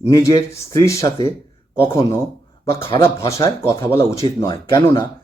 নিজের স্ত্রীর সাথে কখনো বা খারাপ ভাষায় কথা বলা উচিত নয়। কেননা,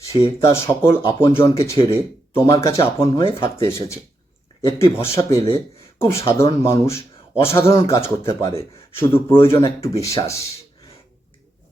সে তার সকল আপনজনকে ছেড়ে তোমার কাছে আপন হয়ে থাকতে এসেছে। একটি ভরসা পেলে খুব সাধারণ মানুষ অসাধারণ কাজ করতে পারে। শুধু প্রয়োজন একটু বিশ্বাস।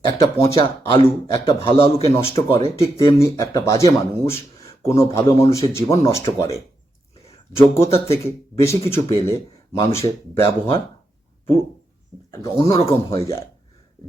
একটা পচা আলু, একটা ভালো আলুকে নষ্ট করে, ঠিক তেমনি একটা বাজে মানুষ কোনো ভালো মানুষের জীবন নষ্ট করে। যোগ্যতার থেকে বেশি কিছু পেলে মানুষের ব্যবহার অন্যরকম হয়ে যায়।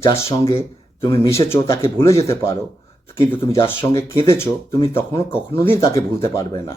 যার সঙ্গে তুমি মিশেছ, তাকে ভুলে যেতে পারো, কিন্তু তুমি যার সঙ্গে কেঁদেছো, তুমি তখনও কখনো দিন তাকে ভুলতে পারবে না।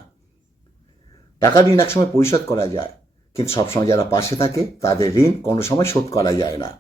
টাকা ঋণ একসময় পরিশোধ করা যায়, কিন্তু সবসময় যারা পাশে থাকে, তাদের ঋণ কোনো সময় শোধ করা যায় না।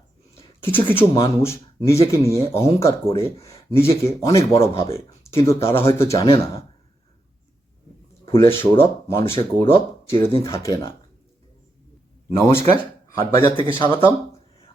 কিছু কিছু মানুষ নিজেকে নিয়ে অহংকার করে, নিজেকে অনেক বড় ভাবে, কিন্তু তারা হয়তো জানে না, ফুলের সৌরভ, মানুষের গৌরব চিরদিন থাকে না। নমস্কার, হাটবাজার থেকে স্বাগতম।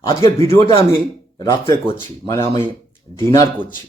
আজকের ভিডিওটা আমি রাত্রে করছি মানে আমি ডিনার করছি।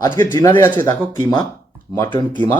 আজকের ডিনারে আছে, দেখো, কিমা, মটন কিমা,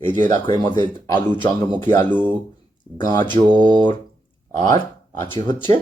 এই যে দেখো, এর মধ্যে আলু, চন্দ্রমুখী আলু, গাজর, আর আছে হচ্ছে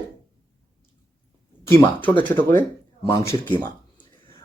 কিমা, ছোট ছোট করে মাংসের কিমা।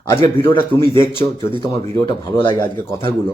আজকের ভিডিওটা তুমি দেখছ, যদি তোমার ভিডিওটা ভালো লাগে আজকে কথাগুলো,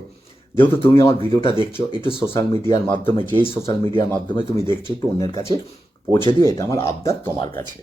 যেহেতু তুমি আমার ভিডিওটা দেখছ, একটু সোশ্যাল মিডিয়ার মাধ্যমে, যেই সোশ্যাল মিডিয়ার মাধ্যমে তুমি দেখছ, একটু অন্যের কাছে পৌঁছে দিও, এটা আমার আবদার তোমার কাছে।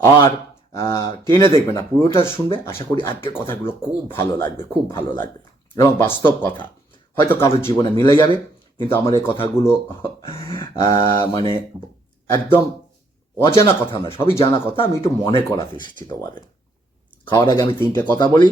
আর টেনে দেখবে না, পুরোটা শুনবে। আশা করি আজকের কথাগুলো খুব ভালো লাগবে, খুব ভালো লাগবে। এবং বাস্তব কথা। হয়তো কারোর জীবনে মিলে যাবে, কিন্তু আমার এই কথাগুলো মানে একদম অজানা কথা না সবই জানা কথা। আমি একটু মনে করাতে এসেছি তোমাদের। খাওয়ার আগে আমি তিনটে কথা বলি,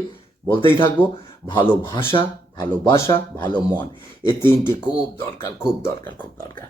বলতেই থাকব। ভালো ভাষা ভালোবাসা ভালো মন। এ তিনটে খুব দরকার খুব দরকার খুব দরকার।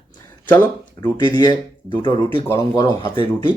চলো, রুটি দিয়ে, দুটো রুটি, গরম গরম হাতে রুটি।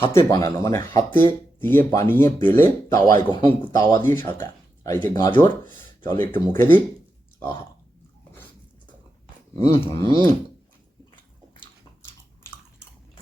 হাতে বানানো মানে হাতে দিয়ে বানিয়ে বেলে তাওয়ায় গরম, তাওয়া দিয়ে শাকা আর এই যে গাজর, চলো একটু মুখে দিই। আহা। হুম। হুম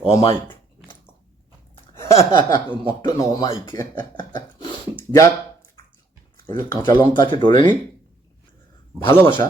অমাইক মটন অমাইক যাক কাঁচা লঙ্কা আছে, ডলে নিই ভালোবাসা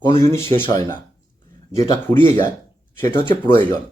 কোনো জিনিস শেষ হয় না। যেটা ফুরিয়ে যায়, সেটা হচ্ছে প্রয়োজন।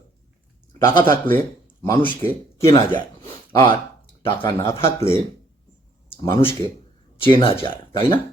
টাকা থাকলে মানুষকে কেনা যায়। আর টাকা না থাকলে মানুষকে চেনা যায়, তাই না?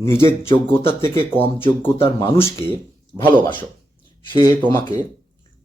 নিজের যোগ্যতার থেকে কম যোগ্যতার মানুষকে ভালোবাসো। সে তোমাকে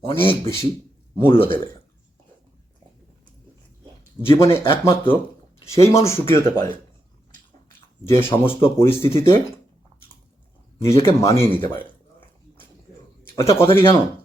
অনেক বেশি মূল্য দেবে। জীবনে একমাত্র সেই মানুষ সুখী হতে পারে, যে সমস্ত পরিস্থিতিতে নিজেকে মানিয়ে নিতে পারে। একটা কথা কি জানো?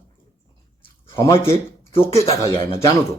সময়কে চোখে দেখা যায় না, জানো তো।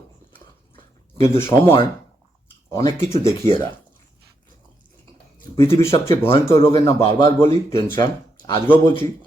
কিন্তু সময় অনেক কিছু দেখিয়ে দেয়। পৃথিবীর সবচেয়ে ভয়ঙ্কর রোগের নাম বারবার বলি, টেনশন। আজকেও বলছি,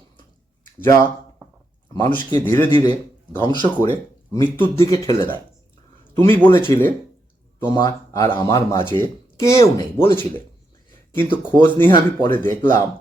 যা মানুষকে ধীরে ধীরে ধ্বংস করে মৃত্যুর দিকে ঠেলে দেয়। তুমি বলেছিলে, তোমার আর আমার মাঝে কেউ নেই, বলেছিলে। কিন্তু খোঁজ নিয়ে আমি পরে দেখলাম,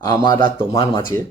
আমার আর তোমার মাঝে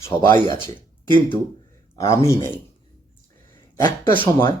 সবাই আছে, কিন্তু আমি নেই। একটা সময়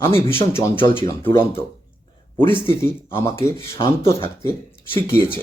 আমি ভীষণ চঞ্চল ছিলাম, দুরন্ত। পরিস্থিতি আমাকে শান্ত থাকতে শিখিয়েছে।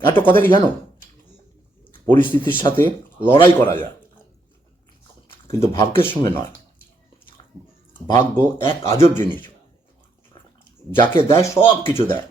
একটা কথা কি জানো? পরিস্থিতির সাথে লড়াই করা যায়, কিন্তু ভাগ্যের সঙ্গে নয়। ভাগ্য এক আজব জিনিস, যাকে দেয় সব কিছু দেয়।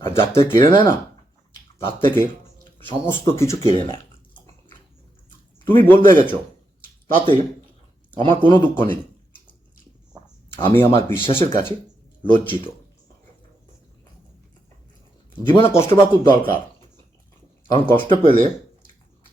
আর যার থেকে কেড়ে নেয় না, তার থেকে সমস্ত কিছু কেড়ে নেয়। তুমি বলতে গেছো। তাতে আমার কোনো দুঃখ নেই। আমি আমার বিশ্বাসের কাছে লজ্জিত। জীবনে কষ্ট পাওয়া খুব দরকার, কারণ কষ্ট পেলে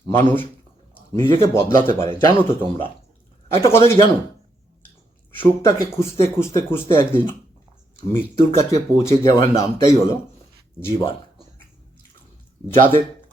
মানুষ নিজেকে বদলাতে পারে। জানো তো তোমরা। একটা কথা কি জানো? সুখটাকে খুঁজতে খুঁজতে খুঁজতে একদিন মৃত্যুর কাছে পৌঁছে যাওয়ার নামটাই হলো জীবন। যাদের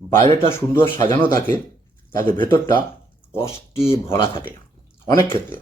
বাইরেটা সুন্দর সাজানো থাকে, তাদের ভেতরটা কষ্টে ভরা থাকে। অনেক ক্ষেত্রে।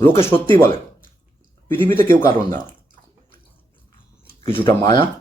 লোকে সত্যি বলে, পৃথিবীতে কেউ কারণ না। কিছুটা মায়া,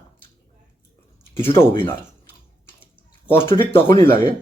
কিছুটা অভিনয়। কষ্ট ঠিক তখনই লাগে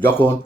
যখন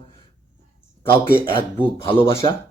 কাউকে এক বুক ভালোবাসা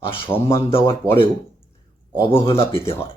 আর সম্মান দেওয়ার পরেও অবহেলা পেতে হয়।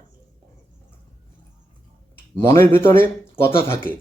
মনের ভেতরে কথা থাকে,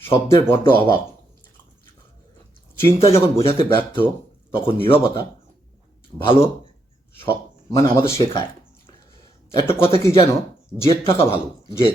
শব্দের বড্ড অভাব। চিন্তা যখন বোঝাতে ব্যর্থ তখন নীরবতা, ভালো মানে আমাদের শেখায়। একটা কথা কি জানো? জেদ থাকা ভালো, জেদ।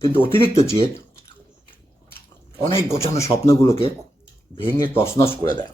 কিন্তু অতিরিক্ত জেদ অনেক গোছানো স্বপ্নগুলোকে ভেঙে তছনছ করে দেয়।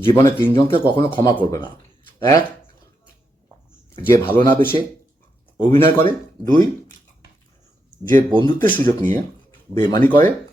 জীবনে তিনজনকে কখনো ক্ষমা করবে না। এক, যে ভালো না বেশে অভিনয় করে। দুই, যে বন্ধুত্বের সুযোগ নিয়ে বেমানি করে।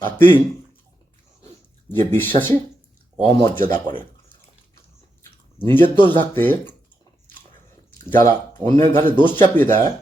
আর তিন যে বিশ্বাসে অমর্যাদা করে। নিজের দোষ থাকতে যারা অন্যের ঘাড়ে দোষ চাপিয়ে দেয়,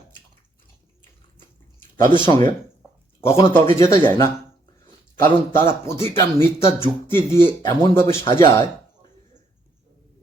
তাদের সঙ্গে কখনো তর্কে যেতে যায় না। কারণ তারা প্রতিটা মিথ্যার যুক্তি দিয়ে এমনভাবে সাজায়,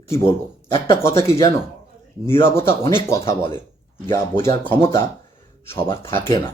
কি বলব? একটা কথা কি জানো? নিরবতা অনেক কথা বলে, যা বোঝার ক্ষমতা সবার থাকে না।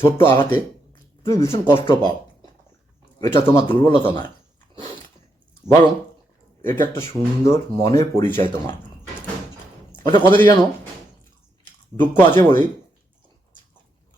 ছোট্ট আঘাতে তুমি ভীষণ কষ্ট পাও। এটা তোমার দুর্বলতা নয়। বরং এটা একটা সুন্দর মনের পরিচয় তোমার। ওটা কথাটি জানো? দুঃখ আছে বলেই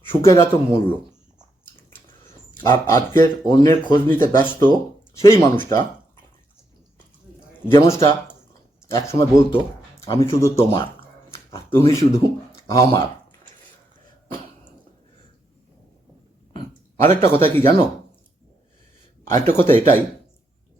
সুখের এত মূল্য। আর আজকের অন্যের খোঁজ নিতে ব্যস্ত সেই মানুষটা, যে মানুষটা একসময় বলতো, আমি শুধু তোমার, আর তুমি শুধু আমার। আরেকটা কথা কি জানো? আরেকটা কথা এটাই,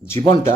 জীবনটা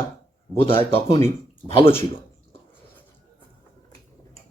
বোধ হয় তখনই ভালো ছিল,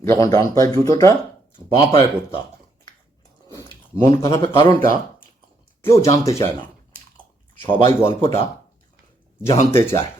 যখন ডান পায়ের জুতোটা বাঁ পায়ে পরতাম মন খারাপের কারণটা কেউ জানতে চায় না, সবাই গল্পটা জানতে চায়।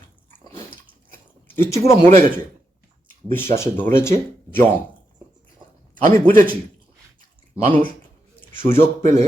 ইচ্ছেগুলো মরে গেছে, বিশ্বাসে ধরেছে জং। আমি বুঝেছি, মানুষ সুযোগ পেলে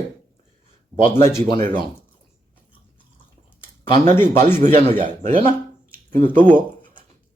বদলায় জীবনের রং। কান্না দিয়ে বালিশ ভেজানো যায় ভেজে না? কিন্তু তবুও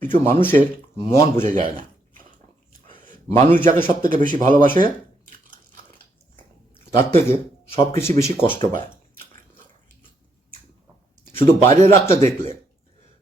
কিছু মানুষের মন বোঝা যায় না। মানুষ যাকে সব থেকে বেশি ভালোবাসে, তার থেকে সব কিছু বেশি কষ্ট পায়। শুধু বাইরের রাগটা দেখলে,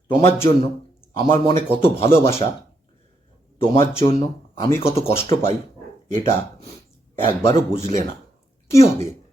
তোমার জন্য আমার মনে কত ভালোবাসা, তোমার জন্য আমি কত কষ্ট পাই, এটা একবারও বুঝলে না। কি হবে?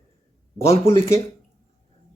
গল্প লিখে,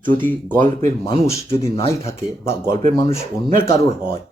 যদি গল্পের মানুষ যদি নাই থাকে বা গল্পের মানুষ অন্যের কারোর হয়,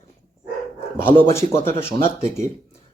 ভালোবাসি কথাটা শোনার থেকে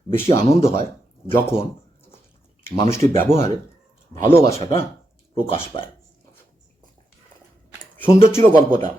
বেশি আনন্দ হয় যখন মানুষটির ব্যবহারে ভালোবাসাটা প্রকাশ পায়। সুন্দর ছিল গল্পটা,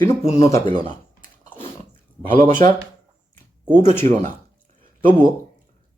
কিন্তু পূর্ণতা পেল না। ভালোবাসার কৌটো ছিল না, তবুও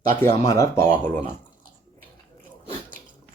তাকে আমার আর পাওয়া হলো না।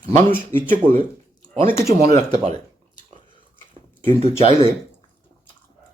মানুষ ইচ্ছে করলে অনেক কিছু মনে রাখতে পারে। কিন্তু চাইলে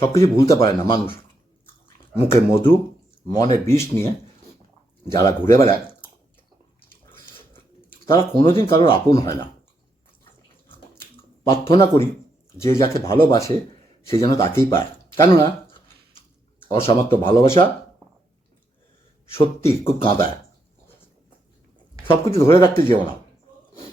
সব কিছু ভুলতে পারে না মানুষ। মুখে মধু, মনে বিষ নিয়ে যারা ঘুরে বেড়ায়, তারা কোনোদিন কারোর আপন হয় না। প্রার্থনা করি যে যাকে ভালোবাসে, সে যেন তাকেই পায়। কেননা অসমাপ্ত ভালোবাসা সত্যি খুব কাঁদায়। সব কিছু ধরে রাখতে যেও না।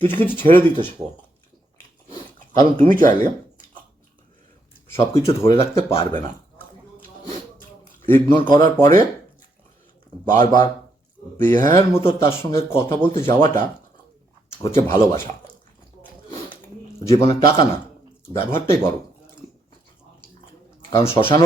কিছু কিছু ছেড়ে দিতে শেখো। কারণ তুমি চাইলে সব কিছু ধরে রাখতে পারবে না। ইগনোর করার পরে বারবার বেহায়ের মতো তার সঙ্গে কথা বলতে যাওয়াটা হচ্ছে ভালোবাসা। জীবনে টাকা না, ব্যবহারটাই বড়। কারণ শ্মশান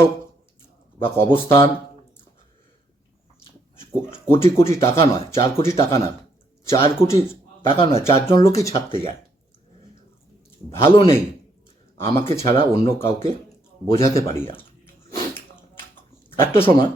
বা কবস্থান কোটি কোটি টাকা নয়, চার কোটি টাকা না, চার কোটি টাকা নয়, চারজন লোকই ছাড়তে যায়। ভালো নেই, আমাকে ছাড়া অন্য কাউকে বোঝাতে পারি না একটা সময়,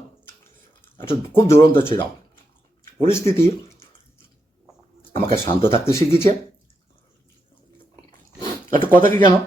একটা খুব দুরন্ত ছিলাম। পরিস্থিতি আমাকে শান্ত থাকতে শিখিয়েছে। একটা কথা কি জানো?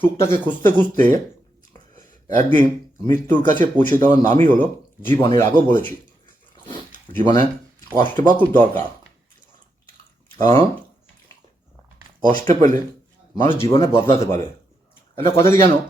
সুখটাকে খুঁজতে খুঁজতে একদিন মৃত্যুর কাছে পৌঁছে দেওয়ার নামই হলো জীবনের আগেও বলেছি। জীবনে কষ্ট পাওয়া খুব দরকার। কারণ কষ্ট পেলে মানুষ জীবনে বদলাতে পারে। একটা কথা কি জানো?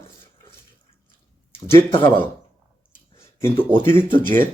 জেদ থাকা ভালো। কিন্তু অতিরিক্ত জেদ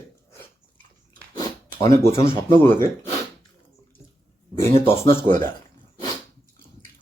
অনেক গোছানো স্বপ্নগুলোকে ভেঙে তছনছ করে দেয়।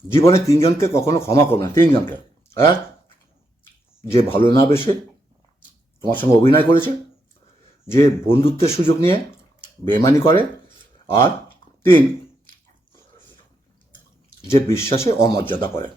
জীবনে তিনজনকে কখনো ক্ষমা করবে না, তিনজনকে। এক, যে ভালো না বেসে তোমার সঙ্গে অভিনয় করেছে, যে বন্ধুত্বের সুযোগ নিয়ে বেমানি করে। আর তিন যে বিশ্বাসে অমর্যাদা করে।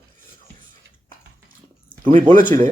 তুমি বলেছিলে,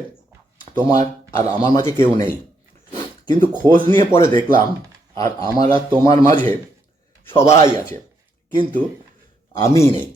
তোমার আর আমার মাঝে কেউ নেই। কিন্তু খোঁজ নিয়ে পরে দেখলাম, আর আমার আর তোমার মাঝে সবাই আছে, কিন্তু আমি নেই।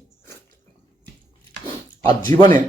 আর জীবনে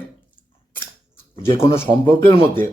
যে কোনো সম্পর্কের মধ্যে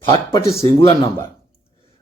থার্ড পার্টি সিঙ্গুলার নাম্বার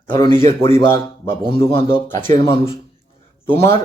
ধরো নিজের পরিবার বা বন্ধু বান্ধব কাছের মানুষ, তোমার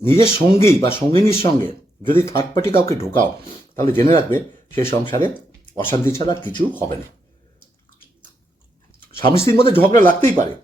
নিজের সঙ্গী বা সঙ্গিনীর সঙ্গে যদি থার্ড পার্টি কাউকে ঢোকাও, তাহলে জেনে রাখবে সে সংসারে অশান্তি ছাড়া কিছু হবে না। স্বামী স্ত্রীর মধ্যে ঝগড়া লাগতেই পারে।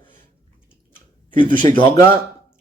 কিন্তু সেই ঝগড়া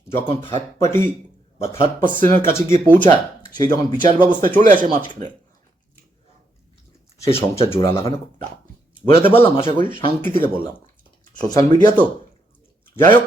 যখন থার্ড পার্টি বা থার্ড পার্সনের কাছে গিয়ে পৌঁছায়, সেই যখন বিচার ব্যবস্থায় চলে আসে মাঝখানে, সেই সংসার জোড়া লাগানো খুব টাফ। বোঝাতে পারলাম? আশা করি সাংকি থেকে বললাম। সোশ্যাল মিডিয়া তো। যাই হোক,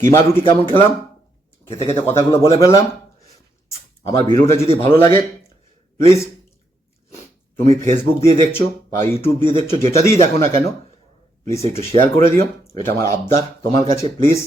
কিমা রুটি কেমন খেলাম? খেতে খেতে কথাগুলো বলে ফেললাম। আমার ভিডিওটা যদি ভালো লাগে প্লিজ তুমি ফেসবুক দিয়ে দেখছ বা ইউটিউব দিয়ে দেখছ, যেটা দিয়েই দেখো না কেন প্লিজ একটু শেয়ার করে দিও। এটা আমার আবদার তোমার কাছে প্লিজ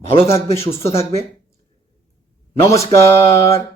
ভালো থাকবে, সুস্থ থাকবে। নমস্কার!